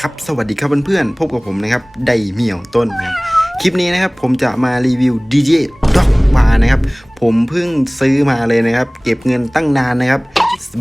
ครับ สวัสดีครับเพื่อนๆ พบกับผมนะครับ ไดเหมี่ยวต้นนะครับคลิปนี้นะครับผมจะมารีวิว DJ ด็อกบาร์นะครับ ผมเพิ่งซื้อมาเลยนะครับ เก็บเงินตั้งนานนะครับ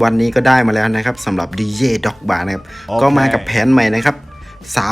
วันนี้ก็ได้มาแล้วนะครับสำหรับ DJ ด็อกบาร์นะครับโอเคก็มากับแผนใหม่นะครับ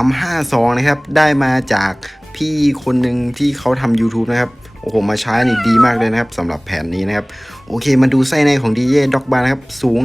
352 นะครับ ได้มาจากพี่คนหนึ่งที่เขาทำ YouTube นะครับโอ้โห มาใช้นี่ดีมากเลยนะครับสำหรับแผนนี้นะครับ โอเค มาดูไส้ในของ DJ ด็อกบาร์นะครับ สูง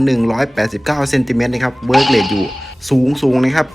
189เซนติเมตรนะครับเวิร์กเลดอยู่สูงสูงนะครับ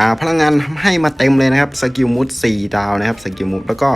อ่าพลังงานให้มาเต็มเลยนะครับสกิลมูด4ดาวนะครับสกิลมูดแล้วก็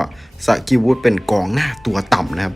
สกิลวูดเป็นกองหน้าตัวต่ำนะครับ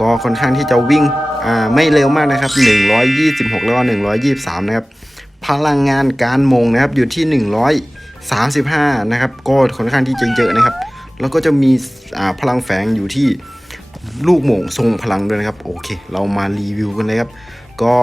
ก็ค่อนข้างที่จะวิ่งอ่าไม่เร็วมากนะครับ 126 แล้วก็123 นะครับ พลังงานการมงนะครับอยู่ที่ 135 นะครับก็ค่อนข้างที่จะเยอะนะครับ แล้วก็จะมีอ่าพลังแฝงอยู่ที่ลูกโหมงทรงพลังด้วยนะครับโอเค เรามารีวิวกันเลยครับ ก็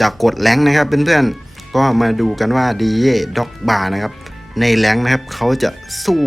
จากกดแรงนะครับเพื่อนๆก็มาดูกันว่าดีเย่ด็อกบาร์นะครับ ในแรงนะครับเขาจะสู้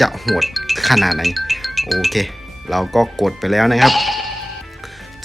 จะโหดขนาดไหน โอเค เราก็กดไปแล้วนะครับ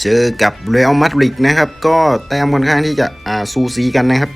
เจอกับเรอัลมาดริดนะครับ ก็แต้มค่อนข้างที่จะอ่าซูซีกันนะครับ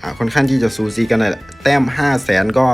อ่าค่อนข้างที่จะซูซีกันเลยแหละแต้ม 5 0 0แสนก็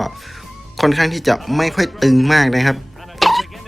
ค่อนข้างที่จะไม่ค่อยตึงมากนะครับ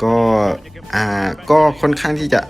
ก็อ่าก็ค่อนข้างที่จะ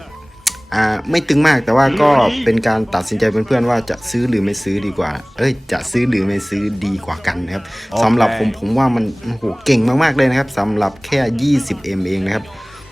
อ่าไม่ตึงมากแต่ว่าก็เป็นการตัดสินใจเพื่อนๆว่าจะซื้อหรือไม่ซื้อดีกว่า เอ้ยจะซื้อหรือไม่ซื้อดีกว่ากันนะครับโอเคสำหรับผมผมว่ามันโอ้โหเก่งมากๆเลยนะครับสำหรับแค่ 20M เองนะครับ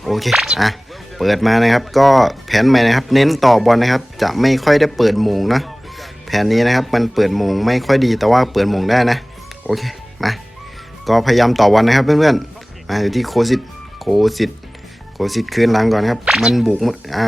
โอเคอะเปิดมานะครับ ก็แผนใหม่นะครับ เน้นต่อบอลนะครับ จะไม่ค่อยได้เปิดโมงนะแผนนี้นะครับมันเปิดโมงไม่ค่อยดีแต่ว่าเปิดโมงได้นะ โอเคมาก็พยายามต่อบอลนะครับเพื่อนๆมาอยู่ที่โคซิตโคซิตโคสิตคืนหลังก่อนครับ มันบุกอ่า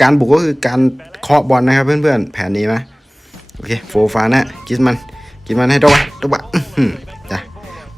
การบุกก็คือการเคาะบอลนะครับเพื่อนๆ แผนนี้ไหมโอเคโฟฟานะกิสมันกิสมันให้ดอกบะดอกบะจ้ะ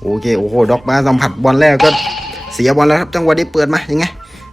โอเคโอ้โหดอกบาสัมผัสบอลแรกก็เสียบอลแล้วครับจังหวะนี้เปิดมายังไง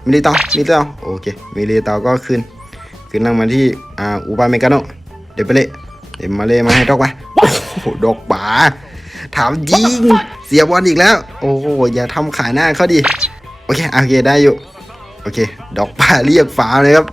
มิลิตามิลิตาโอเคมิลิตาก็ขึ้นขึ้นนั่งมาที่อ่าอูปาเมกาโนเดเปเล่เดมาเล่มาให้ดอกบะโอ้โหดอกบาถามจริงเสียบอลอีกแล้ว โอ้โหอย่าทำขายหน้าเขาดิโอเคโอเคได้อยู่ โอเค ดอกบาเรียกฟ้าเลยครับ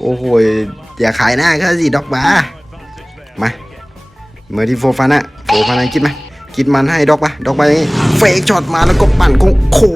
โอ้โหอย่าขายหน้าเขาสิดอกบามาเมื่อที่โฟฟานะโฟฟานะคิดไหมคิดมันให้ดอกบาดอกบาอย่างนี้เฟกช็อตมาแล้วก็ปั่นโค้งโค้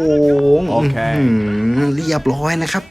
งโอเคอื้อหือเรียบร้อยนะครับ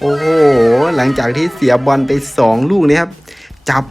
โอ้โหหลังจากที่เสียบอลไป 2 ลูกนี้ครับ จับ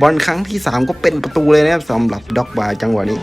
บอลครั้งที่ 3 ก็เป็นประตูเลยนะครับสำหรับด็อกบาร์จังหวะนี้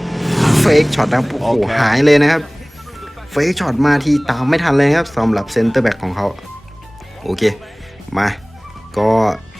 เฟกช็อตนะครับโอ้โหโอเคหายเลยนะครับเฟกช็อตมาทีตามไม่ทันเลยครับสำหรับเซนเตอร์แบ็กของเขา โอเค มา ก็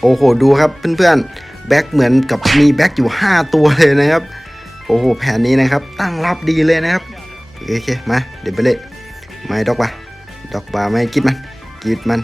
โอ้โหดูครับเพื่อนๆแบ็กเหมือนกับมีแบ็กอยู่ 5 ตัวเลยนะครับ โอ้โหแผนนี้นะครับ ตั้งรับดีเลยนะครับ โอเค มา เดี๋ยวไปเล่ไม่ดอกบาดอกบาไม่กิดมันกิดมัน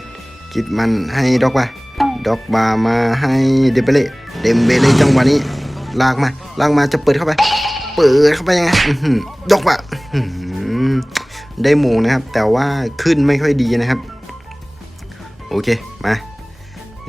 กิดมันให้ดอกบาดอกบามาให้เดเบเล่เดมเบเล่จังหวะนี้ ลากมาลากมาจะเปิดเข้าไป เปิดเข้าไปยังไงดอกบาได้หมูนะครับ แต่ว่าขึ้นไม่ค่อยดีนะครับ โอเค มา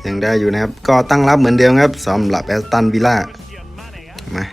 ยังได้อยู่นะครับ ก็ตั้งรับเหมือนเดิมครับสำหรับแอสตันวิลล่ามา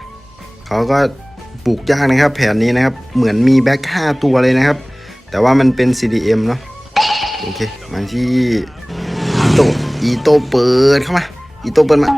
เขาก็บุกยากนะครับ แผนนี้นะครับ เหมือนมีแบ็ค5ตัวเลยนะครับ แต่ว่ามันเป็น CDM เนาะโอเคมาที่อีโตอีโตเปิดเข้ามาอีโตเปิดมา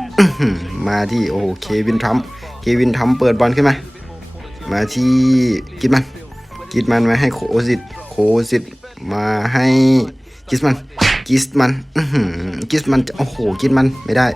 มาที่โอ้โหเควินทรัมเควินทรัมเปิดบอลขึ้นมา มาที่กิดมันกิดมันมาให้โคสิตโคสิตมาให้กิสมัน กิสมันอื้อหือกิสมันจะโอ้โหกิสมันไม่ได้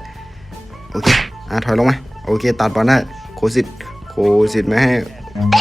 โอเคอะถอยลงมาโอเค ตัดบอลได้โคสิตโคสิตไม่ให้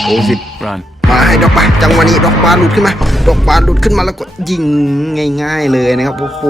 โคสิต run มาให้ดอกบาจังหวะนี้ดอกบาหลุดขึ้นมา ดอกบาหลุดขึ้นมาแล้วก็ยิงง่าย ๆ เลยนะครับโอ้โห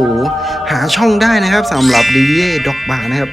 หาช่องได้นะครับสำหรับดีเย่ดอกบานะครับ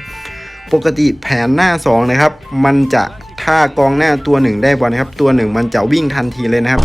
ปกติแผนหน้า 2 นะครับ มันจะถ้ากองหน้าตัวหนึ่งได้บอลนะครับ ตัวหนึ่งมันจะวิ่งทันทีเลยนะครับ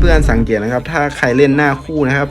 เพื่อนๆสังเกตนะครับ ถ้าใครเล่นหน้าคู่นะครับ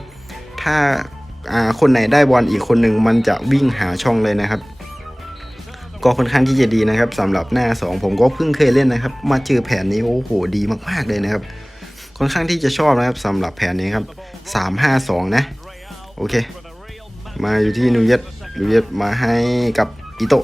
ถ้าอ่า คนไหนได้บอลอีกคนหนึ่งมันจะวิ่งหาช่องเลยนะครับ ก็ค่อนข้างที่จะดีนะครับสำหรับหน้า 2 ผมก็เพิ่งเคยเล่นนะครับ มาเจอแผนนี้โอ้โหดีมากๆเลยนะครับ ค่อนข้างที่จะชอบนะครับสำหรับแผนนี้ครับ352 นะ โอเค มาอยู่ที่นูเยตนูเยตมาให้กับอีโต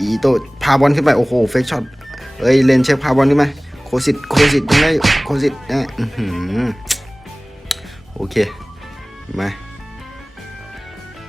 อีโตพาบอลขึ้นไป โอ้โหเฟกช็อตเอ้ยเลนเช็คพาบอลขึ้นมาโคสิตโคสิตยังได้โคสิตยังไงอื้อหือโอเค มา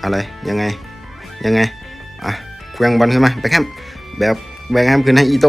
อะไร ยังไง ยังไง อะเคว้งบอลขึ้นมาแบ็คแฮมแบบแบ็คแฮมขึ้นให้อีโต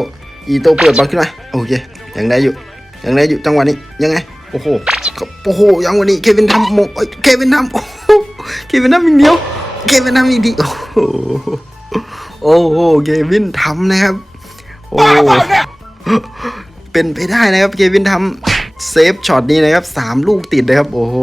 อีโตเปิดบอลขึ้นมา โอเค ยังได้อยู่ ยังได้อยู่จังหวะนี้ ยังไง โอ้โห โอ้โห ยังวันนี้ เควินทำมงเอ้ยเควินทำโอ้โหเควินทำอีกเดียว เควินทำอีกทีโอ้โห โอ้โห เควินทำนะครับ โอ้เป็นไปได้นะครับ เควินทำเซฟช็อตนี้นะครับสามลูกติดนะครับ โอ้โห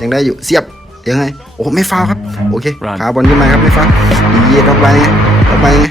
ยังได้อยู่ เสียบ ยังไง โอ้โหไม่ฟาวล์ครับ โอเค Run ขาบอลขึ้นมาครับ ไม่ฟาวล์ดีเย่ต่อไปไงต่อไปไง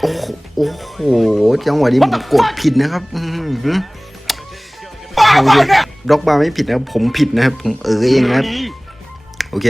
โอ้โหโอ้โห จังหวะนี้ผมกดผิดนะครับ อือหือโอเคด็อกบาร์ไม่ผิดนะครับ ผมผิดนะครับ ผมเออเองนะครับ โอเค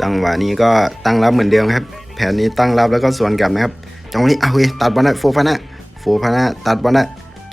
จังหวะนี้ก็ตั้งรับเหมือนเดิมครับ แผนนี้ตั้งรับแล้วก็สวนกลับนะครับ จังหวะนี้เอาเว้ยตัดบอลได้โฟฟาน่าโฟฟาน่าตัดบอลได้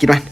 กิดมัน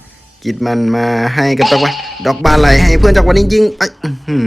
กิดมันมาให้กับด็อกบาร์ด็อกบาร์ไหลให้เพื่อนจังหวะนี้ยิงไอ้ยอื้อหื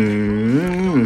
อ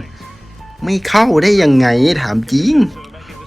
ไม่เข้าได้ยังไงถามจริง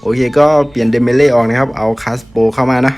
โอเคก็เปลี่ยนเดเมเล่ออกนะครับ เอาคาสโปเข้ามานะ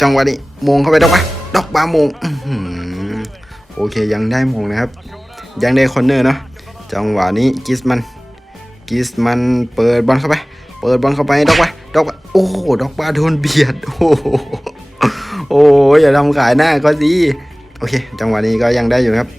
จังหวะนี้มงเข้าไปดอกบาร์ด็อกบามงโอเคยังได้มงนะครับ ยังได้คอนเนอร์เนาะจังหวะนี้กิสมันกิสมันเปิดบอลเข้าไป เปิดบอลเข้าไปดอกไปดอกไปโอ้โหดอกปลาโดนเบียดโอ้โหอ้ยอย่าทำขายหน้าก็สิโอเค จังหวะนี้ก็ยังได้อยู่นะครับ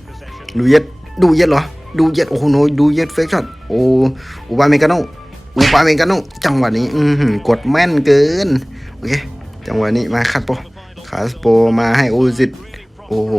ดูเย็ดดูเย็ดเหรอ ดูเย็ดโอ้โหโนดูเย็ดเฟกช็อตโอ้อุบาเมกาโนอุบาเมกาโนจังหวะนี้ อือหือกดแม่นเกิน โอเค จังหวะนี้มาคัดโปคาสโปมาให้โอซิตโอ้โห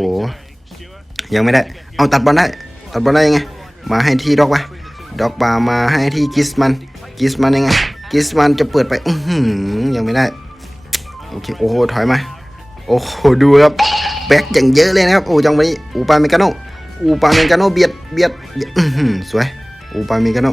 ยังไม่ได้ เอาตัดบอลได้ ตัดบอลได้ยังไง มาให้ที่ด็อกไปด็อกบาร์มาให้ที่กิสมันกิสมันยังไงกิสมันจะเปิดไป อือหือยังไม่ได้ โอเค โอ้โห ถอยมา โอ้โห ดูครับ แบ็กอย่างเยอะเลยนะครับ โอ้จังหวะนี้อูปาเมกาโน อูปาเมกาโนเบียดเบียดเบียดอือหือสวยอูปาเมกาโน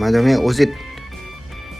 มาจากนี้โอซิต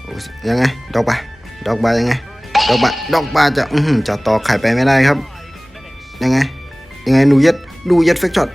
โอซิตยังไงดอกบาดอกบายังไงดอกบาดอกบาจะอือหือจะต่อไข่ไปไม่ได้ครับ ยังไง ยังไงดูเย็ดดูเย็ดเฟกช็อต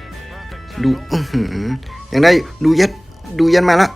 ดูอื้อหือยังได้ดูเย็ดดูเย็ดมาแล้ว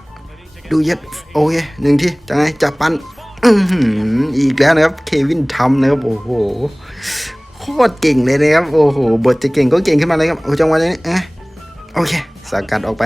ดูเย็ดโอเคหนึ่งที่จะไงจะปันอื้อหืออีกแล้วนะครับเควินทำนะครับโอ้โห โคตรเก่งเลยนะครับ โอ้โห บทจะเก่งก็เก่งขึ้นมาเลยครับ โอ้จังหวะนี้อ๊ะโอเคสกัดออกไป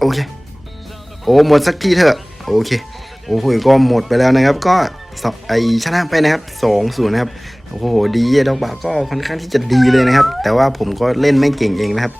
โอเค โอ้ หมดสักทีเถอะ โอเค โอ้โห ก็หมดไปแล้วนะครับ ก็ไอชนะไปนะครับสองศูนย์นะครับ โอ้โห ดีเยดอกบาก็ค่อนข้างที่จะดีเลยนะครับ แต่ว่าผมก็เล่นไม่เก่งเองนะครับ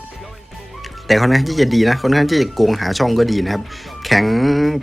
แต่ค่อนข้างที่จะดีนะค่อนข้างที่จะโกงหาช่องก็ดีนะครับ แข็ง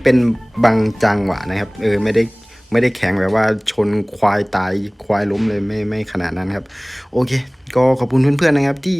เป็นบางจังหวะนะครับ เออไม่ได้ ไม่ได้แข็งแบบว่าชนควายตายควายล้มเลยไม่ไม่ขนาดนั้นครับ โอเค ก็ขอบคุณเพื่อนๆนะครับ ที่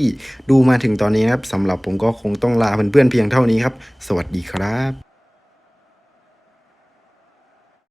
ดูมาถึงตอนนี้นะครับสำหรับผมก็คงต้องลาเพื่อนๆเพียงเท่านี้ครับ สวัสดีครับ